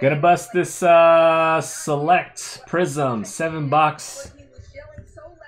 Gonna bust this uh, select Prizm seven box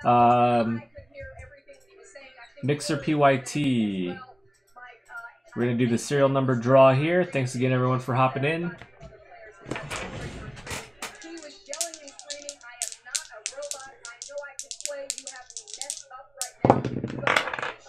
um, mixer PYT. We're gonna do the serial number draw here. Thanks again, everyone, for hopping in.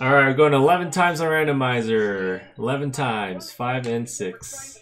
All right, we're going 11 times on randomizer. 11 times, 5 and 6.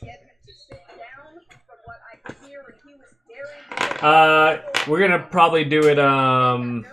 Uh, we're to probably do it, um,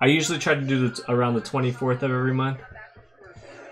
I usually try to do it around the 24th of every month.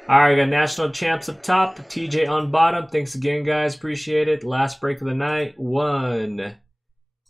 All right, got national champs up top, TJ on bottom. Thanks again, guys. Appreciate it. Last break of the night. One,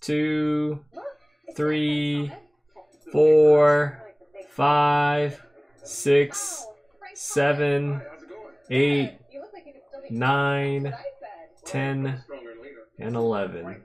two, three, four, five, six, seven, eight, nine, ten, and eleven.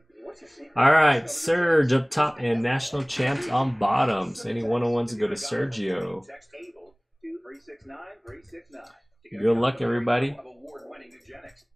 All right, Surge up top and national champs on bottoms. Any one on ones go to Sergio. Good luck, everybody.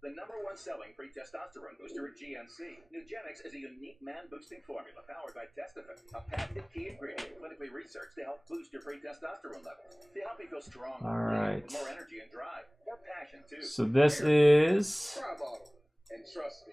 The number one selling free testosterone booster at GNC. Nugenix is a unique man-boosting formula powered by Testofen, a patented key ingredient clinically researched to help boost your free testosterone levels. To help you feel strong, All right. more energy and drive, more passion too. So this is Try a bottle, and trust me,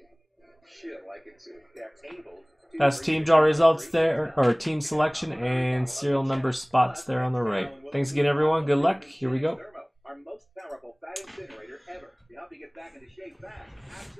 that's team draw results there, or team selection and serial number spots there on the right. Thanks again, everyone. Good luck. Here we go. Dermo, our most powerful fat incinerator ever. To help you get back into shape fast.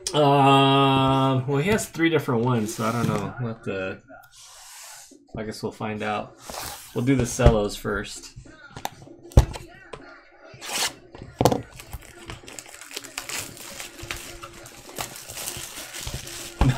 Absolutely. Um, well, he has three different ones, so I don't know. Have to. I guess we'll find out. We'll do the cellos first.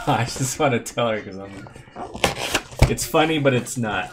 I just want to tell her because I'm. It's funny, but it's not.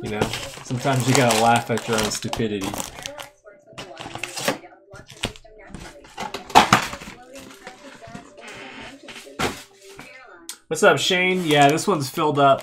You know, sometimes you gotta laugh at your own stupidity. What's up, Shane? Yeah, this one's filled up.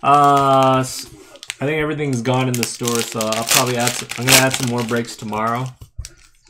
Uh, I think everything's gone in the store, so I'll probably add. Some, I'm gonna add some more breaks tomorrow.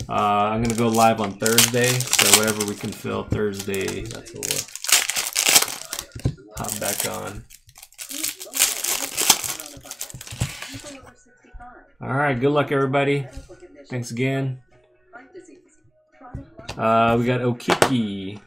Uh, I'm gonna go live on Thursday, so whatever we can fill Thursday, that's hop back on. All right, good luck, everybody. Thanks again. Uh, we got Okiki,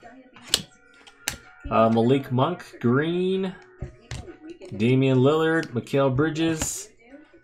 uh, Malik Monk, Green, Damian Lillard, Mikal Bridges,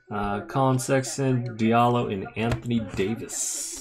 uh, Collin Sexton, Diallo, and Anthony Davis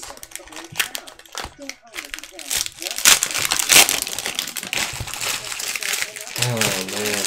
man,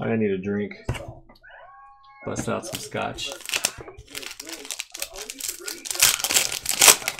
I need a drink. Bust out some scotch.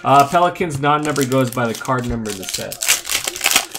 Uh, Pelicans non-number goes by the card number in the set.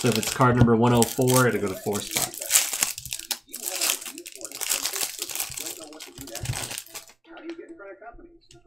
So if it's card number 104, it'll go to four spot.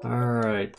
All right.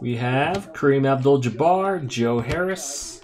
We have Kareem Abdul-Jabbar, Joe Harris,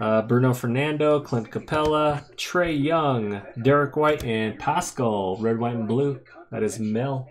uh, Bruno Fernando, Clint Capela, Trae Young, Derrick White, and Pascal, red, white, and blue. That is Mel.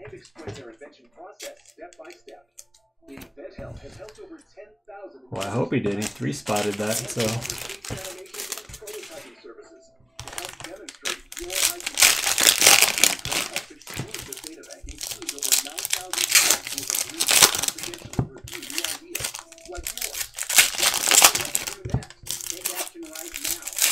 Well, I hope he did. He three spotted that, so.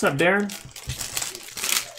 What's up, Darren?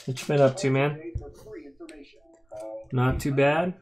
What you been up to, man? Not too bad.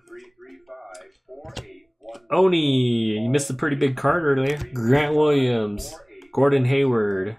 Oni, you missed a pretty big card earlier. Grant Williams, Gordon Hayward,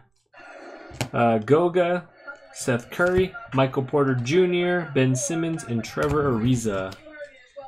uh, Goga, Seth Curry, Michael Porter Jr., Ben Simmons, and Trevor Ariza.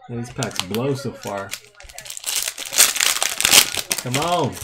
These packs blow so far. Come on.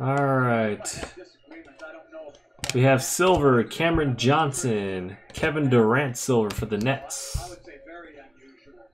All right. We have silver, Cameron Johnson, Kevin Durant silver for the Nets.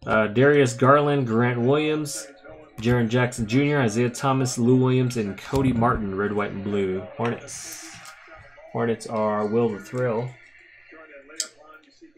Uh, Darius Garland, Grant Williams, Jaren Jackson Jr., Isaiah Thomas, Lou Williams, and Cody Martin, red, white, and blue. Hornets. Hornets are Will the Thrill.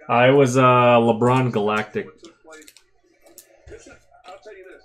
Uh, it was uh, LeBron Galactic. This is, I'll tell you this.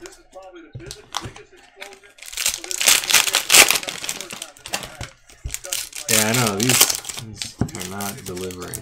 This is probably the biggest, biggest explosion. So this is the first time that we've had discussions like Yeah, I know. These, these are not delivering.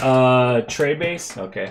Uh, tray base? Okay.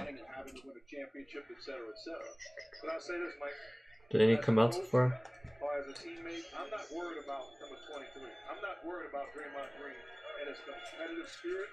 Did any come out so far? I'm not worried about number 23. I'm not worried about Draymond Green and his competitive spirit,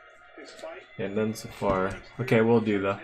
his then so far. Okay, we'll do things.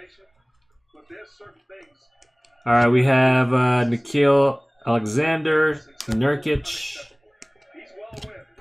All right, we have uh, Nickeil Alexander, Nurkic.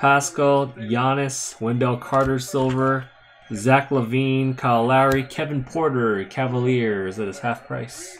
Pascal, Giannis, Wendell Carter, Silver, Zach LaVine, Kyle Lowry, Kevin Porter, Cavaliers at his half price.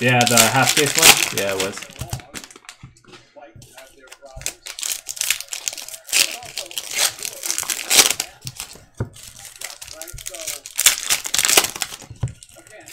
Yeah, the half case one. Yeah, it was. long. Fight have their problems. But also, right? So, again,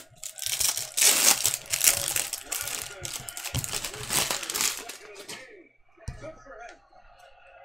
good for him.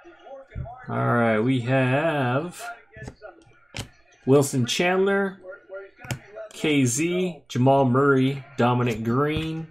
He's working hard. All right, we have trying to get some Wilson Chandler, where, where he's gonna be left KZ, Jamal Murray, Dominic Green.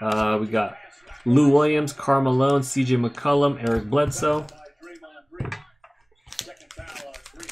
Uh, we got Lou Williams, Karl Malone, CJ McCollum, Eric Bledsoe. by Draymond Green. Second foul on Green.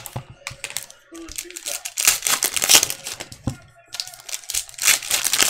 Third team foul.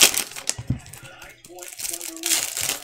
Nine point Thunder lead.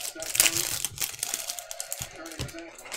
Steph Curry turning his ankle.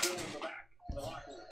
Still in the back, in the locker room.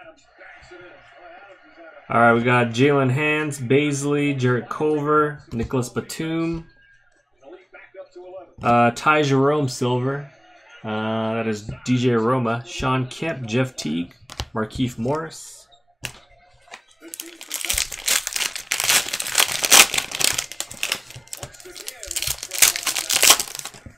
Adams backs it in. Oh, Adams is at a All right, we got Jaylen Hands, Bazley, Jarrett Culver, Nicolas Batum, the lead back up to 11. uh, Ty Jerome Silver. Uh, that is DJ Roma, Shawn Kemp, Jeff Teague, Markieff Morris. 15%. Once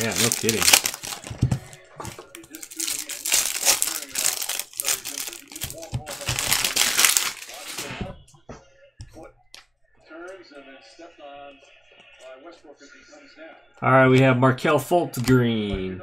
Yeah, no kidding. All right, we have Markelle Fultz Green.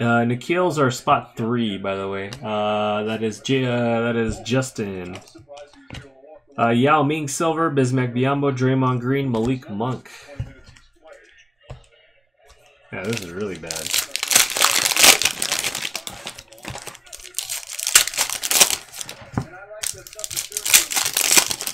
Uh, Nikhil's are spot three, by the way. Uh, that is J- uh, that is Justin. Uh, Yao Ming Silver, Bismack Biyombo, Draymond Green, Malik Monk. Yeah, this is really bad. And I like the substitution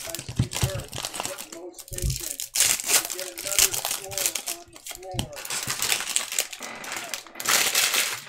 by Steve Kerr. Put most station to get another score on the floor.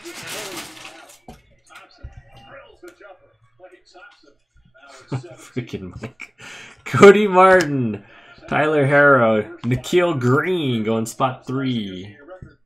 With Curry now. Thompson drills the jumper. Klay Thompson. Now it's seven. Freaking. Cody Martin, Tyler Herro, Nikhil Green going spot three.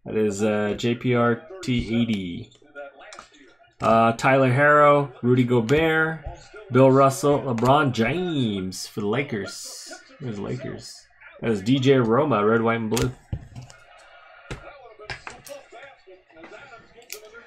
That is uh, JPR T80. Uh, Tyler Herro, Rudy Gobert, Bill Russell, LeBron James for the Lakers. There's Lakers. That is DJ Roma, red, white, and blue. That would have been some tough basket as Adams gives him a new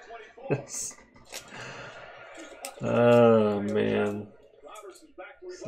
24. Oh man,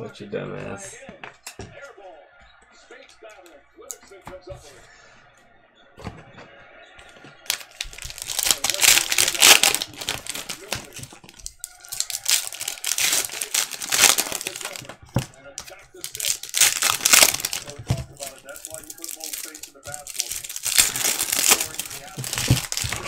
such a dumbass.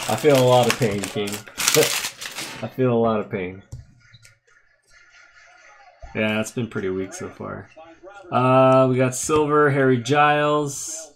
I feel a lot of pain, King. I feel a lot of pain. Yeah, it's been pretty weak so far. Uh, we got Silver, Harry Giles.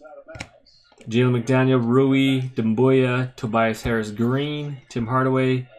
Jalen McDaniel, Rui, Doumbouya, Tobias Harris Green, Tim Hardaway,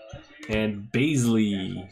and Bazley.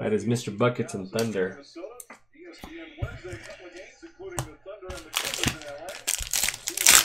That is Mr. Buckets and Thunder. Minnesota. ESPN Wednesday, a couple of games, including the Thunder and the Clippers in LA.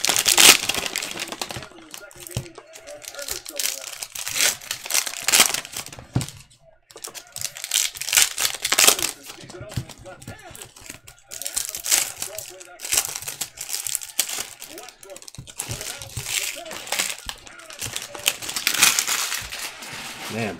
Man,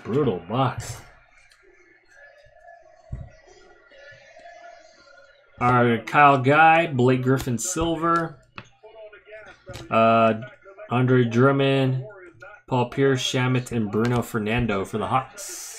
box. Alright, Kyle Guy, Blake Griffin Silver, uh, Andre Drummond, Paul Pierce, Shamet, and Bruno Fernando for the Hawks.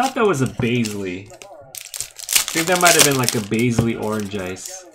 Thought that was a Bazley. I think that might have been like a Bazley orange ice.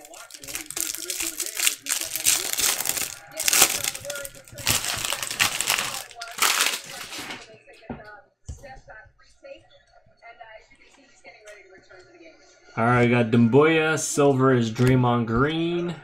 Alright, we got Doumbouya, silver is Draymond Green.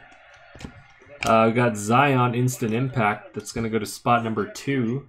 Uh, we got Zion Instant Impact. That's going to go to spot number two.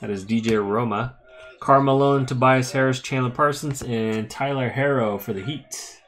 That is DJ Roma. Carmelo, Tobias Harris, Chandler Parsons, and Tyler Herro for the Heat.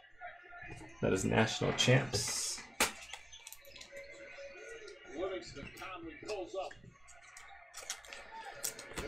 That is national champs.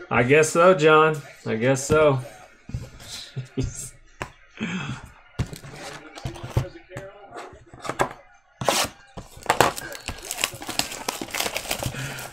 I guess so, John. I guess so.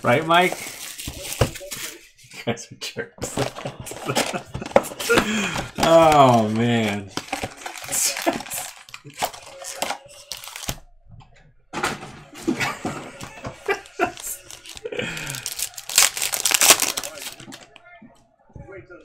Right, Mike? Guys are jerks. oh, man.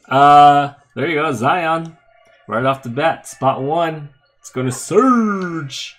Uh, there you go, Zion. Right off the bat, spot one. It's going to Surge.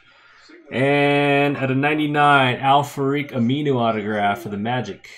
And at a 99, Al-Farouq Aminu autograph for the Magic.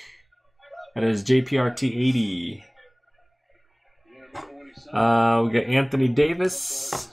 That is JPRT 80. Uh, we got Anthony Davis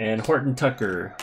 and Horton Tucker.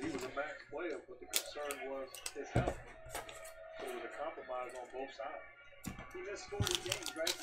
He was a max player, but the concern was his health. So was a compromise on both sides. He missed 40 games, right?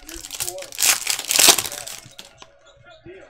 The.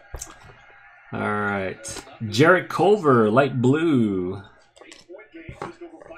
All right. Jarrett Culver, light blue.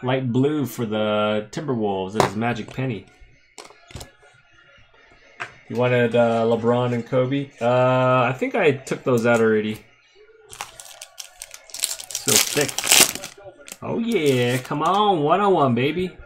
Light blue for the Timberwolves. This is Magic Penny. You wanted uh, LeBron and Kobe? Uh, I think I took those out already. So thick. Oh yeah, come on, 101, baby.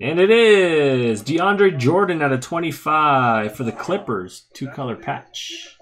And it is DeAndre Jordan out of 25 for the Clippers. Two color patch.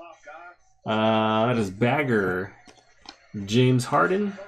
Uh, that is Bagger. James Harden.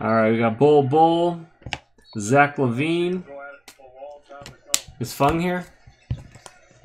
All right, we got Bol Bol, Zach LaVine. Is Fung here?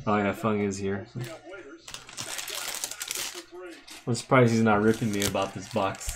Oh yeah, Fung is here. We have waiters. Knocks it for three. I'm surprised he's not ripping me about this box,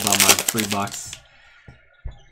about my free box.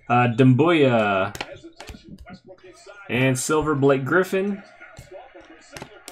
Uh, Doumbouya and Silver Blake Griffin,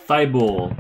Thybulle.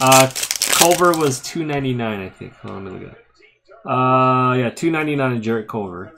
Uh, Culver was 2.99, I think. Hold on, let me look it up. Uh, yeah, 2.99 on Jarrett Culver.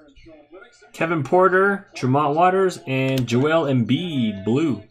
Kevin Porter, Tremont Waters, and Joel Embiid, blue.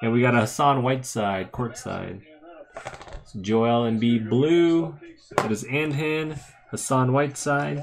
And we got a Hassan Whiteside, courtside. Joel Embiid, blue. That is Andhan, Hassan Whiteside.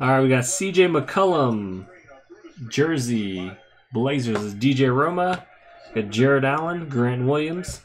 All and and and right, we got CJ McCollum. Jersey, Blazers is DJ Roma. Got Jarrett Allen, Grant Williams.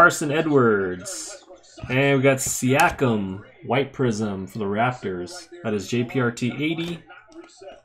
Carson Edwards. And we got Siakam, White Prizm for the Raptors. That is JPRT 80. Not reset.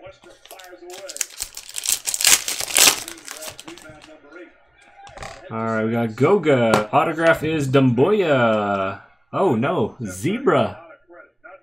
Westbrook fires away. Rebound number eight. All right, we got Goga. Autograph is Doumbouya. Oh no, Zebra.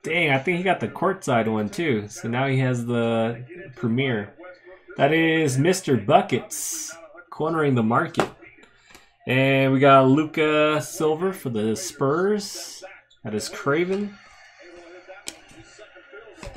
Dang, I think he got the courtside one too. So now he has the premiere. That is Mr. Buckets, cornering the market. And we got Luka Silver for the Spurs. That is Craven. Able to hit that one. His second field goal.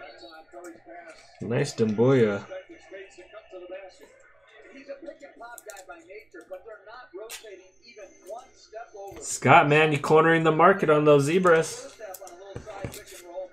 That time Curry's pass. Nice Demboya. Effective space to cut to the basket. He's a pick and pop guy by nature, but they're not rotating even one step over. Scott, man, you cornering the market on those zebras. First step on a little side pick and roll.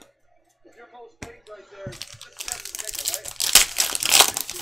If you're most paid right there, just step and take a layup.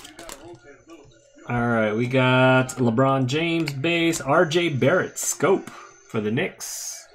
You gotta rotate a little bit. All right, we got LeBron James base, RJ Barrett scope for the Knicks.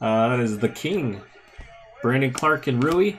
Uh, that is the King. Brandon Clarke and Rui.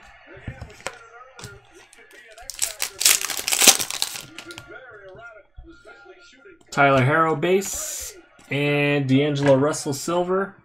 Tyler Herro base. And D'Angelo Russell silver.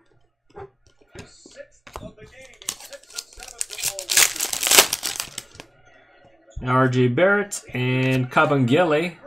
RJ Barrett and the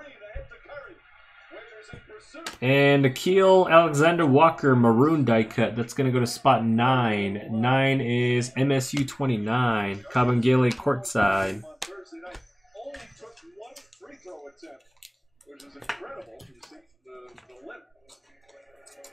And Akil Alexander Walker maroon die cut. That's going to go to spot 9. 9 is MSU 29. Kabengele courtside. on Thursday night only took one free throw attempt, which is incredible. You see the, the limp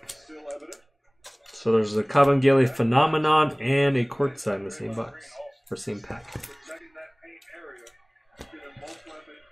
still evident. So there's a Kabengele phenomenon and a courtside in the same box. Or same pack. Protecting that paint area. Giving both weapons.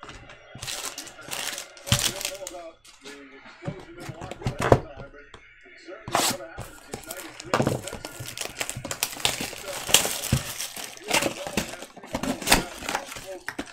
Well, we don't know about the explosion in the locker room that time, but it's certainly what happens ignited three defensively.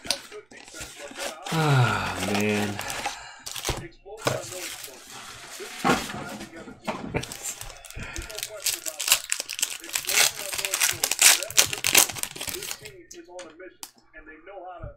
That's good defense, but then Ah, man. Explosive on those folks. This is a time together team. There's no question about that. Explosive on those folks. That is the team. This team is on a mission, and they know how to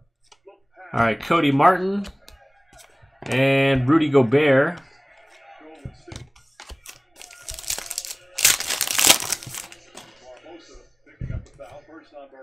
look past Right, Cody Martin and Rudy Gobert.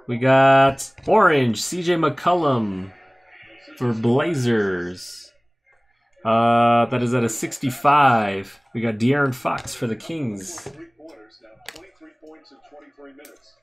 We got Orange, CJ McCollum for Blazers. Uh, that is at a 65. We got De'Aaron Fox for the Kings. Three pointers now. 23 points in 23 minutes.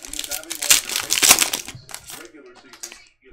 He is having one of the best seasons, regular seasons in the history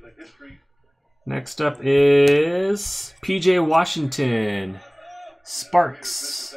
Next up is PJ Washington. Sparks.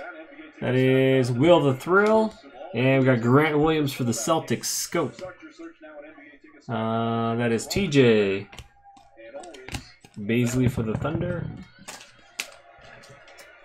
That is Will the Thrill. And we got Grant Williams for the Celtics. Scope. Uh, that is TJ. Bazley for the Thunder.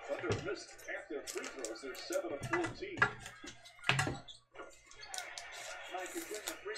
Thunder have missed half their free throws. They're 7 of 14.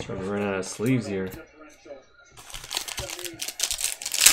Trying to run out of sleeves here. Differential. That means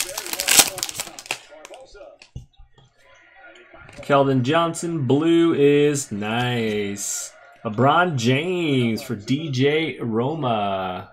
very well over top. Barbosa. And he back up. Keldon Johnson. Blue is nice. LeBron James for DJ Roma.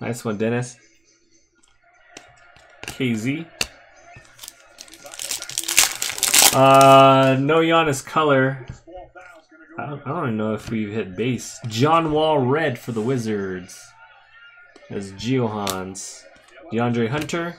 Nice one, Dennis. KZ. Uh, no Giannis color. I don't, I don't even know if we've hit base. John Wall red for the Wizards. As Geohans. DeAndre Hunter.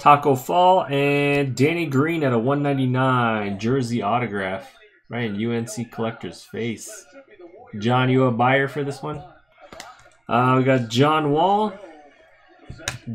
Tacko Fall and Danny Green at a 199 jersey autograph. Right in UNC Collector's face. John, you a buyer for this one? Uh, we got John Wall,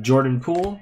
Jordan Poole,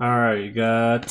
players are All right, you got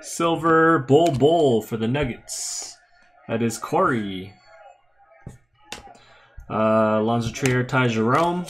Silver Bol Bol for the Nuggets. That is Corey. Uh, Lonzo Trier, Ty Jerome.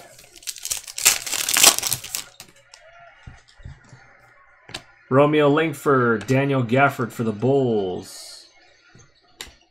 Romeo Langford, Daniel Gafford for the Bulls.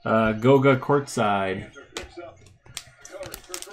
Uh, Goga courtside.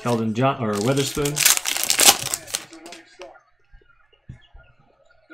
Keldon John or Weatherspoon. It's a running start.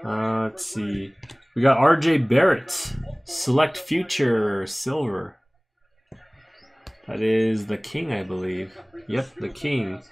Uh, let's see. We got RJ Barrett. Select Future Silver. That is the King, I believe. Yep, the King.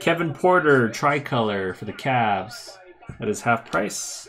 Kevin Porter, tricolor for the Cavs. That is half price.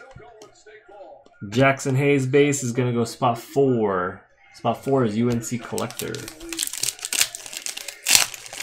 Jaxson Hayes base is going to go spot four. Spot four is UNC Collector.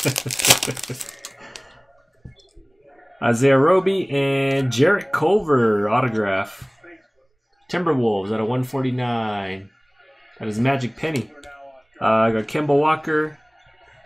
Isaiah Roby and Jarrett Culver autograph. Timberwolves at a 149. That is Magic Penny. Uh, I got Kemba Walker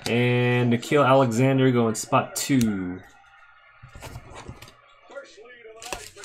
and Nickeil Alexander going spot two. First lead of the night for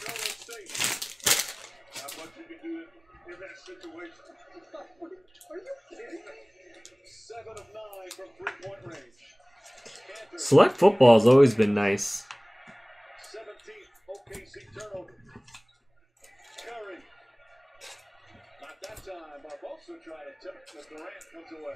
Barbosa tried to tip but Durant comes away.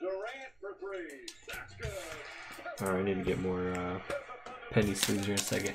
Durant for three. That's good. Alright, I need to get more uh, penny sleeves here in a second.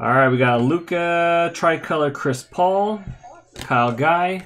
Alright, we got Luka, tricolor Chris Paul, Kyle Guy,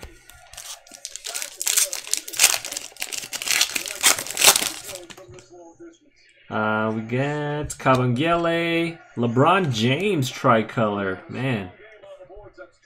uh, we got Kabengele, LeBron James tricolor. Man,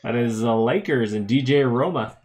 that is uh, Lakers and DJ Roma.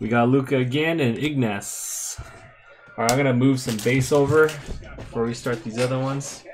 We got Luka again and Ignas. Alright, I'm gonna move some base over before we start these other ones.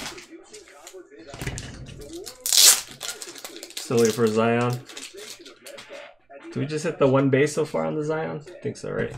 Introducing Copper Fit Ice. The world's first clean Still wait for Zion. We just hit the one base so far on the Zion? I think so, right?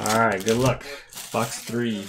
Alright, good luck. Box three.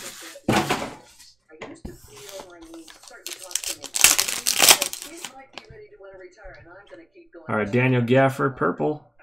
Going. Alright, Daniel Gafford, purple.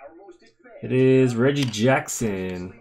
It is Reggie Jackson.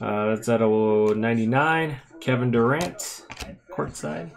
Uh, that's at a 99. Kevin Durant, courtside.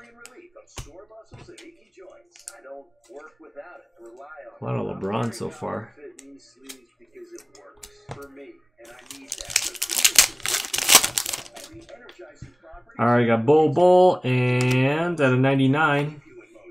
A lot of LeBron so far. Properties Alright, got Bol Bol and at a 99.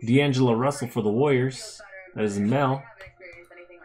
D'Angelo Russell for the Warriors. That is Mel.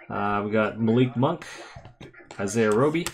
Uh, we got Malik Monk, Isaiah Roby.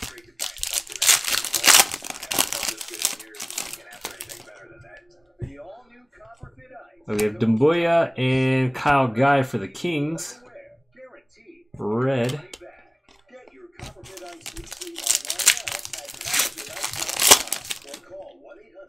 We have Doumbouya and Kyle Guy for the Kings. Red. Back. Get your Copper Fit Ice knee sleeve online now at copperfitice.com or call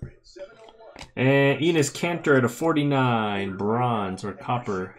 1-800-701. And Enes Kanter at a 49. Bronze or copper.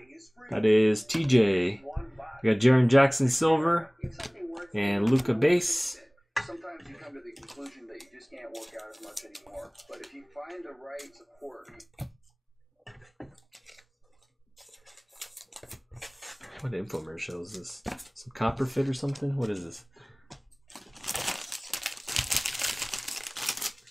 That is TJ. We got Jaren Jackson Silver and Luka Base. Sometimes you come to the conclusion that you just can't work out as much anymore. But if you find the right support, What infomercial is this? Some copper fit or something? What is this?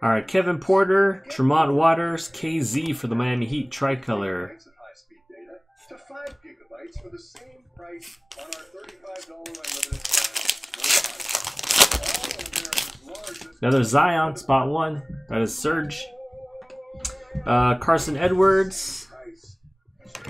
All right, Kevin Porter, Tremont Waters, KZ for the Miami Heat tricolor. Gigabytes of high-speed data to 5 gigabytes for the same price on our $35 unlimited plan. All of America's largest Another Zion, spot one. That is Surge. Uh, Carson Edwards price.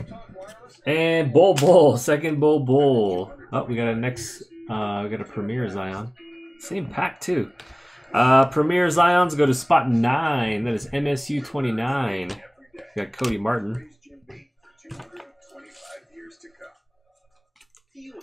Talk wireless and Bol Bol, second Bol Bol. Oh, we got a next. Uh, we got a Premier Zion. Same pack too. Uh, Premier Zions go to spot nine. That is MSU 29. We got Cody Martin.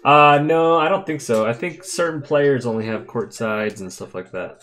Uh, no, I don't think so. I think certain players only have court sides and stuff like that.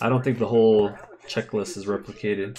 I don't think the whole checklist is replicated.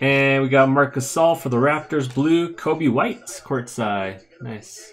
And we got Marcus Gasol for the Raptors, blue. Coby White, courtside. Nice.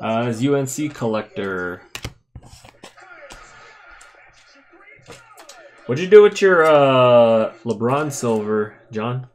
Uh, UNC collector. What'd you do with your uh, LeBron silver, John?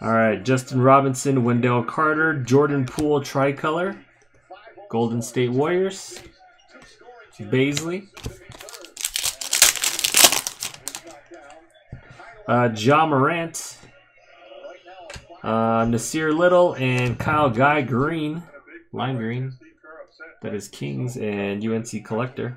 All right, Justin Robinson, Wendell Carter, Jordan Poole, tricolor, Golden State Warriors, Bazley, uh, Ja Morant, uh, Nassir Little, and Kyle Guy Green, lime green. That is Kings and UNC collector,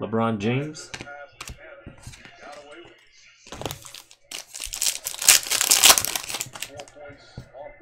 LeBron James.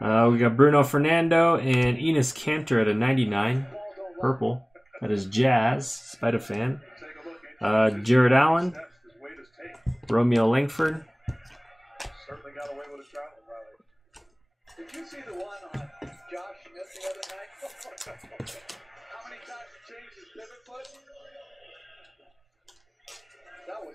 Uh, we got Bruno Fernando and Enes Kanter at a 99, purple. That is Jazz, Spider fan. Uh, Jarrett Allen, Romeo Langford.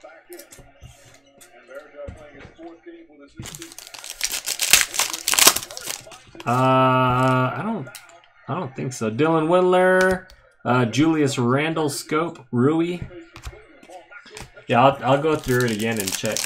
back in. And Varejao playing his fourth game with his new. Uh, I don't, I don't think so. Dylan Windler, uh, Julius Randle, Scope, Rui. Yeah, I'll, I'll go through it again and check.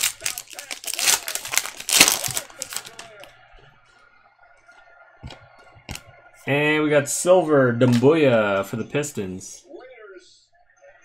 And we got Silver Doumbouya for the Pistons.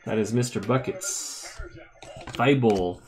That is Mr. Buckets. Bible.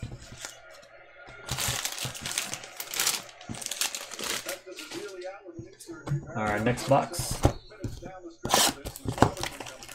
Alright, next really out with a knee surgery. All right, next box. Minutes down the stretch of this, and Robinson comes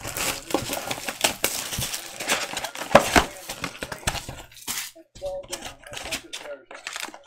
And fall down as much as Varejao.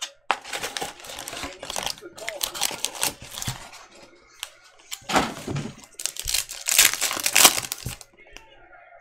And he keeps the call.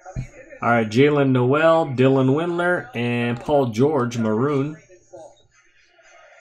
I mean, it is All right, Jalen Noel, Dylan Windler, and Paul George Maroon.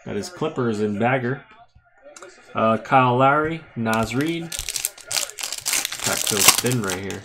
That is Clippers and Bagger. Uh, Kyle Lowry, Naz Reid. Tactile spin right here.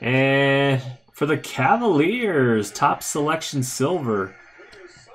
And for the Cavaliers, top selection silver.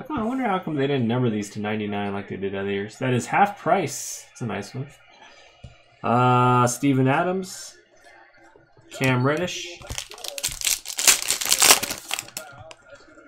I wonder how come they didn't number these to 99 like they did other years. That is half price. It's a nice one. Uh, Steven Adams, Cam Reddish.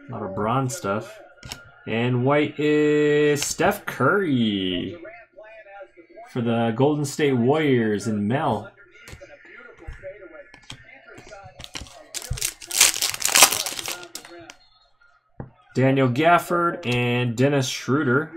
A lot of bronze stuff. And white is Steph Curry for the Golden State Warriors and Mel. Daniel Gafford and Dennis Schroeder.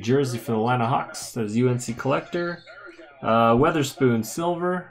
Jersey for the Atlanta Hawks. That is UNC Collector. Uh, Weatherspoon Silver.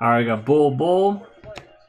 All right, I got Bol Bol.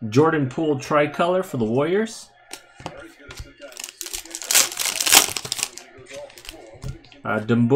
Jordan Poole tricolor for the Warriors. Uh, finds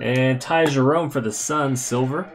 And Ty Jerome for the Suns, silver.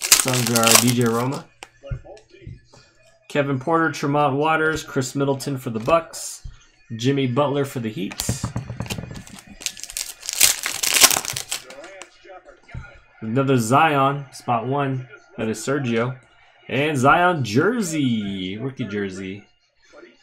Suns are DJ Roma. Kevin Porter, Tremont Waters, Khris Middleton for the Bucks. Jimmy Butler for the Heat. Another Zion, spot one. That is Sergio. And Zion jersey, rookie jersey.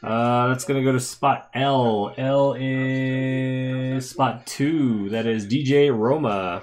Uh, that's gonna go to spot L. L is spot two. That is DJ Roma.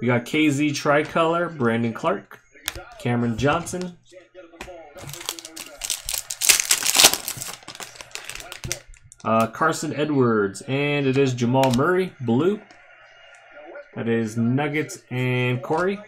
We got KZ tricolor, Brandon Clarke, Cameron Johnson. Uh, Carson Edwards, and it is Jamal Murray, blue. That is Nuggets and Corey.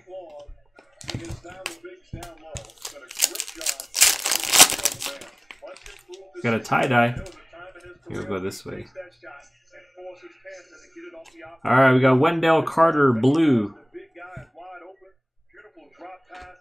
Got a tie dye. Here we'll go this way. All right, we got Wendell Carter, blue.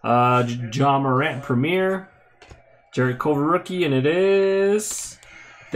Uh, Ja Morant, Premier. Jarrett Culver, rookie, and it is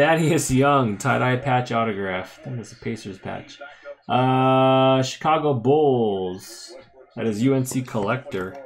Thaddeus Young, tie-dye patch autograph. I think that's a Pacers patch. Uh, Chicago Bulls. That is UNC Collector.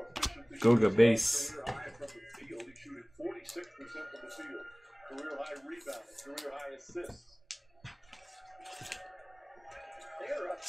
Goga base.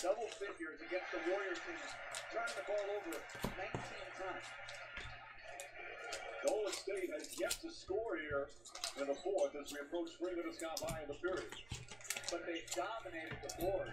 Double figures against the Warriors team, turning the ball over 19 times. Golden State has yet to score here in the fourth as we approach three minutes gone by in the period. but they dominated the board,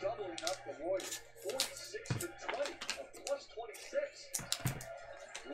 doubling up the Warriors, 46 to 20, a plus 26.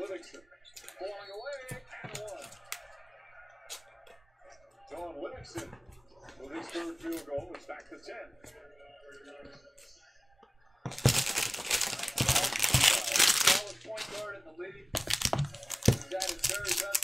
Livingston falling away and one. Shaun Livingston with his third field goal is back to 10. Solid point guard in the league. He's at his very best.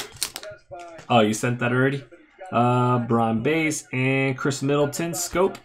Recent test by Oh, you sent that already? Uh, Braun Base and Khris Middleton scope.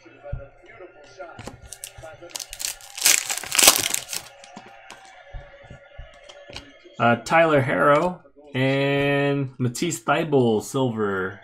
Uh, Tyler Herro and Matisse Thybulle silver.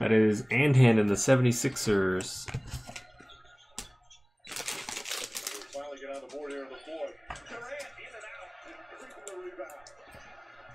That is Andhand in the 76ers.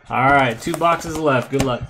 All right, two boxes left. Good luck.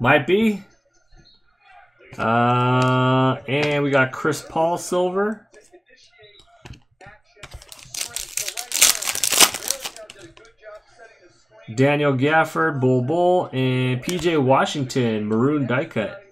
Might be. Uh, and we got Chris Paul silver. Daniel Gafford, Bol Bol, and PJ Washington, maroon die cut.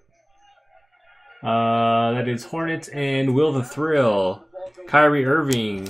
Uh, that is Hornets and Will the Thrill. Kyrie Irving.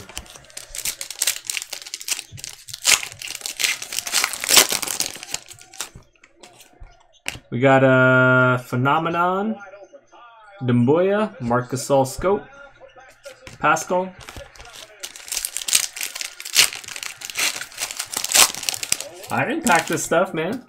We got a uh, Phenomenon, Doumbouya, Marcus All Scope, Pascal. I didn't pack this stuff, man.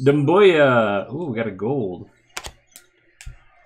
Doumbouya. Ooh, we got a gold.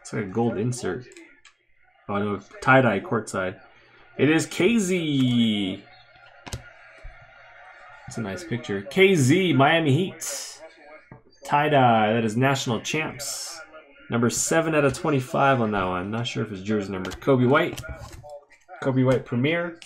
It's like a gold insert. Oh no, tie dye courtside. It is KZ. It's a nice picture. KZ, Miami Heat. Tie dye. That is national champs. Number 7 out of 25 on that one. Not sure if it's jersey number. Coby White. Coby White Premier.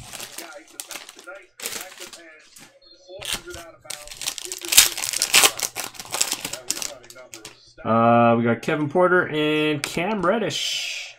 Uh, we got Kevin Porter and Cam Reddish.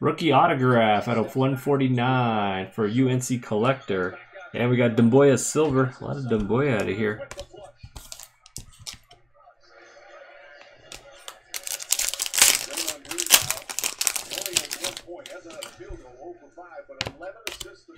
Rookie autograph out of 149 for UNC Collector. And we got Doumbouya Silver. A lot of Doumbouya out of here.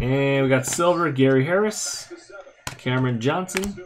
And we got Silver, Gary Harris, Cameron Johnson,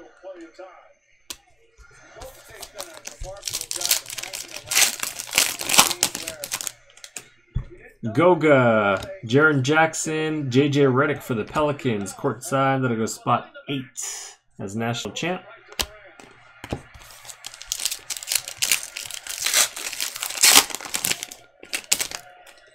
Goga, Jaren Jackson, JJ Redick for the Pelicans, courtside. That'll go spot eight as national champ.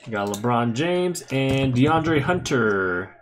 Got LeBron James and DeAndre Hunter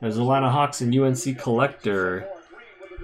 as Atlanta Hawks and UNC Collector.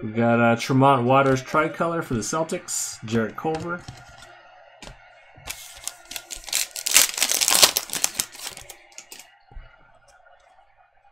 We got uh, Tremont Waters tricolor for the Celtics, Jarrett Culver.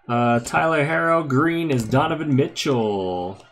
Uh, Tyler Herro. Green is Donovan Mitchell.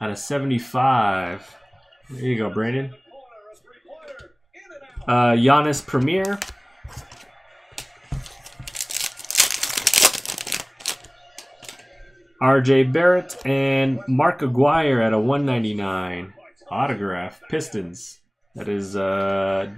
Out of 75. There you go, Brandon. Uh, Giannis Premier. RJ Barrett and Mark Aguirre at a 199 autograph. Pistons. That is uh,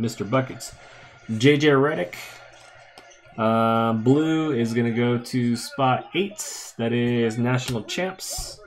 Mr. Buckets. JJ Redick. Uh, blue is going to go to spot 8. That is National Champs.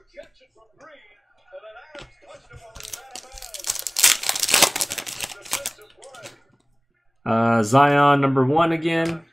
Uh, Zion number 1 again.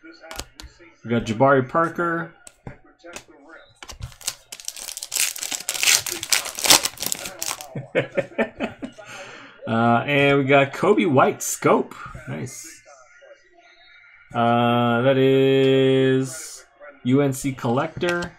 We got Jabari Parker. uh, and we got Coby White scope. Nice. Uh, that is UNC collector.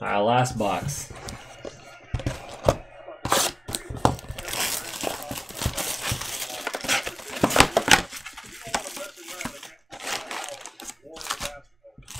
All right, last box.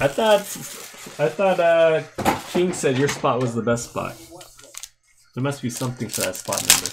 I thought, I thought uh, King said your spot was the best spot. There must be something to that spot number.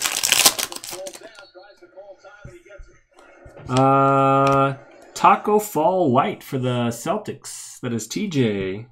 Uh, Tacko Fall White for the Celtics. That is TJ.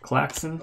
Claxton.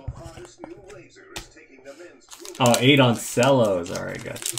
Oh, eight on Cellos. All right, gotcha.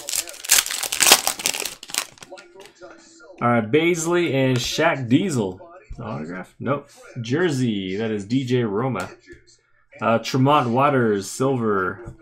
All right, Bazley and Shaq Diesel. Autograph? Nope. Jersey. That is DJ Roma. Uh, Tremont Waters, silver.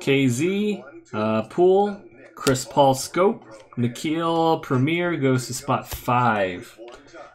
KZ, uh, Poole, Chris Paul Scope, Nickeil Premier goes to spot five.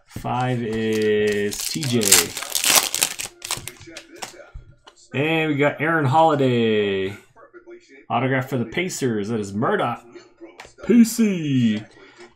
Five is TJ. And we got Aaron Holiday. Autograph for the Pacers. That is Murdoch. PC.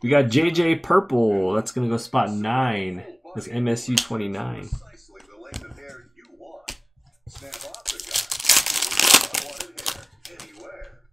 We got JJ Purple. That's going to go spot nine. That's MSU 29.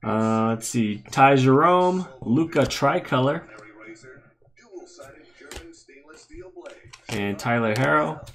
Uh, let's see. Ty Jerome. Luka Tricolor. And Tyler Herro.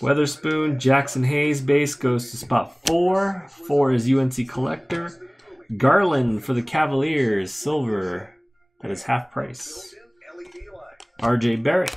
Weatherspoon, Jaxson Hayes base goes to spot four. Four is UNC Collector. Garland for the Cavaliers, silver. That is half price. RJ Barrett.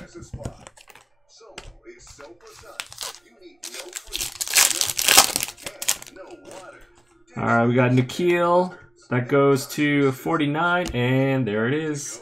All right, we got Nickeil. That goes to 49, and there it is.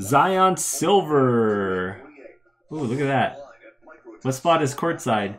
Zion Silver. Ooh, look at that. What spot is courtside?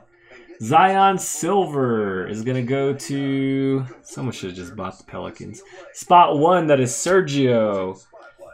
Zion Silver is going to go to. Someone should have just bought the Pelicans. Spot one, that is Sergio.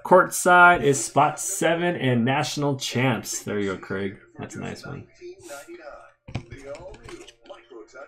Courtside is spot seven and national champs. There you go, Craig. That's a nice one.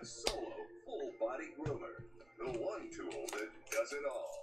Solo Full Body Groomer. The one tool that does it all.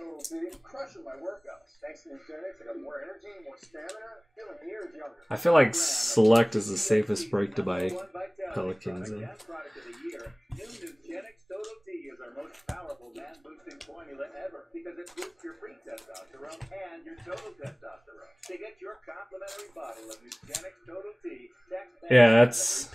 Oh, total T, crushing my workouts. Thanks to I got more energy, more stamina, feeling years younger. I feel like Select is the safest break to buy Pelicans in. Product of the year, new Nugenix Total T is our most powerful man boosting formula ever because it boosts your free testosterone and your total testosterone. To get your complimentary bottle of Nugenix Total T, Yeah, that's.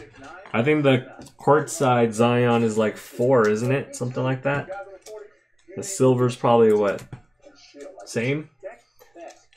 I think the courtside Zion is like four, isn't it? Something like that. The silver's probably what? Same? Text text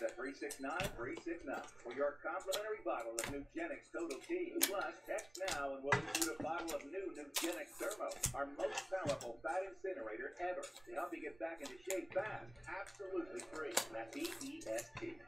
the 369 369 for your complimentary bottle of Nugenix Total T. Plus, text now and we'll include a bottle of new Nugenix Thermo, our most powerful fat incinerator ever to help you get back into shape fast, absolutely free. That's S T.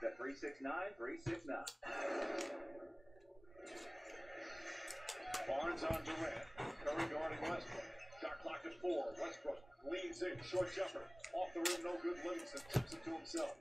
The 369 369. Barnes on Durant. Curry guarding Westbrook. Shot clock at four. Westbrook leans in. Short jumper. Off the rim, no good. Livingston tips it to himself.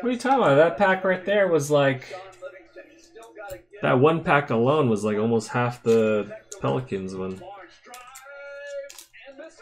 What are you talking about? That pack right there was like Don Livingston, he's still got to get that one pack alone was like almost half the Pelicans one. Barnes drives and misses.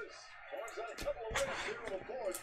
Barnes had a couple of wins here on the board.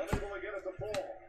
Unable to get at the ball.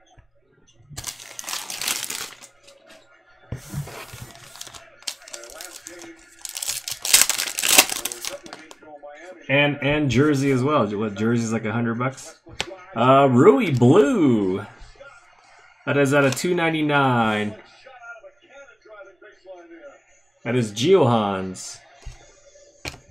And last game, there were a couple of games going Miami. And and jersey as well. What jersey's like a hundred bucks? Uh, Rui Blue. That is at a two ninety nine. That is Geohans.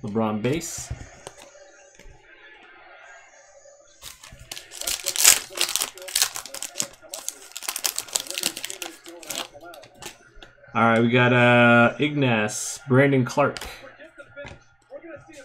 LeBron base. All right, we got uh Ignas, Brandon Clarke,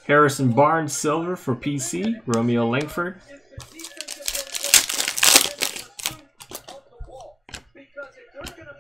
Harrison Barnes silver for PC, Romeo Langford,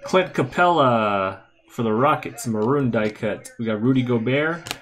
Clint Capela for the Rockets, maroon die cut. We got Rudy Gobert,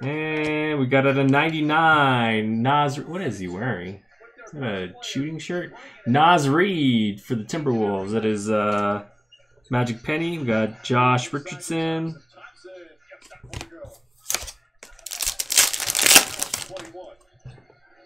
and we got at a 99 Naz. What is he wearing? Is that a shooting shirt? Naz Reid for the Timberwolves. That is uh, Magic Penny. We got Josh Richardson.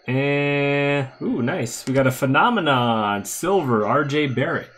And ooh, nice. We got a phenomenon silver RJ Barrett.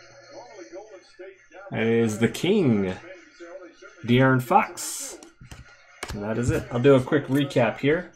That is the king, De'Aaron Fox. And that is it. I'll do a quick recap here.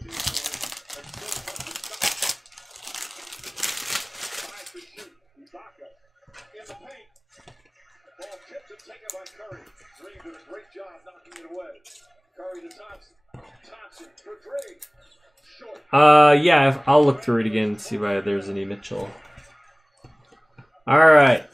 Uh, yeah, I'll look through it again and see why there's any Mitchell. All right,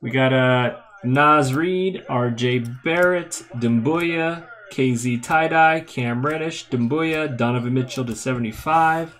we got uh Naz Reid, R.J. Barrett, Doumbouya, KZ Tie Dye, Cam Reddish, Doumbouya, Donovan Mitchell to 75,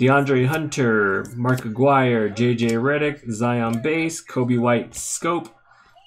DeAndre Hunter, Mark Aguirre, J.J. Redick, Zion Base, Coby White Scope,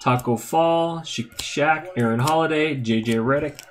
Tacko Fall, Sha- Shaq, Aaron Holiday, J.J. Redick,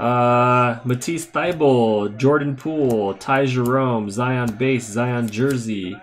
Uh, Matisse Thybulle, Jordan Poole, Ty Jerome, Zion Base, Zion Jersey,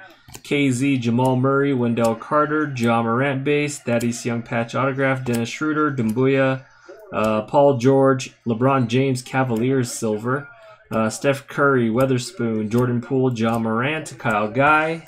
KZ, Jamal Murray, Wendell Carter, Ja Morant Base, Thaddeus Young Patch Autograph, Dennis Schroeder, Doumbouya, uh, Paul George, LeBron James Cavaliers Silver, uh, Steph Curry, Weatherspoon, Jordan Poole, Ja Morant, Kyle Guy,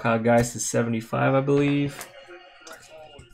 Kyle Guy's is 75, I believe.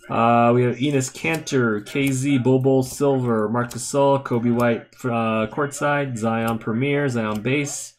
Uh, we have Enes Kanter, KZ, Bobo Silver, Marc Gasol, Coby White uh, courtside, Zion Premier, Zion Base.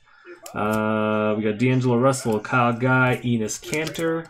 Uh, we got D'Angelo Russell, Kyle Guy, Enes Kanter.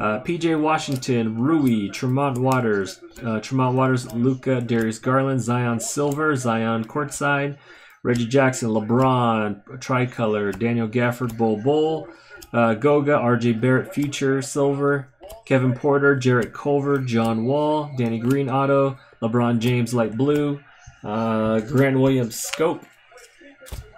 Uh, PJ Washington, Rui, Tremont Waters, uh, Tremont Waters, Luka, Darius Garland, Zion Silver, Zion Courtside, Reggie Jackson, LeBron, Tricolor, Daniel Gafford, Bol Bol, uh, Goga, RJ Barrett, Future, Silver, Kevin Porter, Jarrett Culver, John Wall, Danny Green, Auto, LeBron James, Light Blue, uh, Grant Williams, Scope.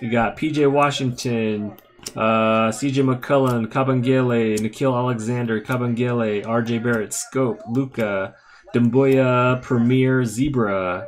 You got PJ Washington, uh, CJ McCullough, Kabengele, Nickeil Alexander, Kabengele, RJ Barrett, Scope, Luka, Doumbouya, Premier, Zebra,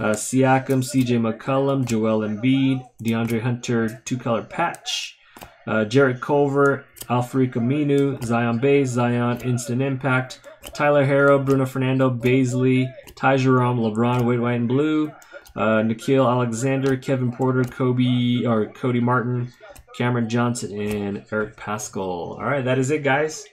uh, Siakam, CJ McCollum, Joel Embiid, DeAndre Hunter, two color patch, uh, Culver, Alfred Aminu, Zion Bays, Zion Instant Impact, Tyler Herro, Bruno Fernando, Bazley, Ty Jerome, LeBron, White, White, and Blue, uh, Nickeil Alexander, Kevin Porter, Kobe or Cody Martin, Cameron Johnson, and Eric Paschall. All right, that is it, guys.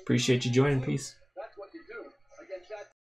Appreciate you joining. Peace.